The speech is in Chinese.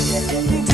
谢。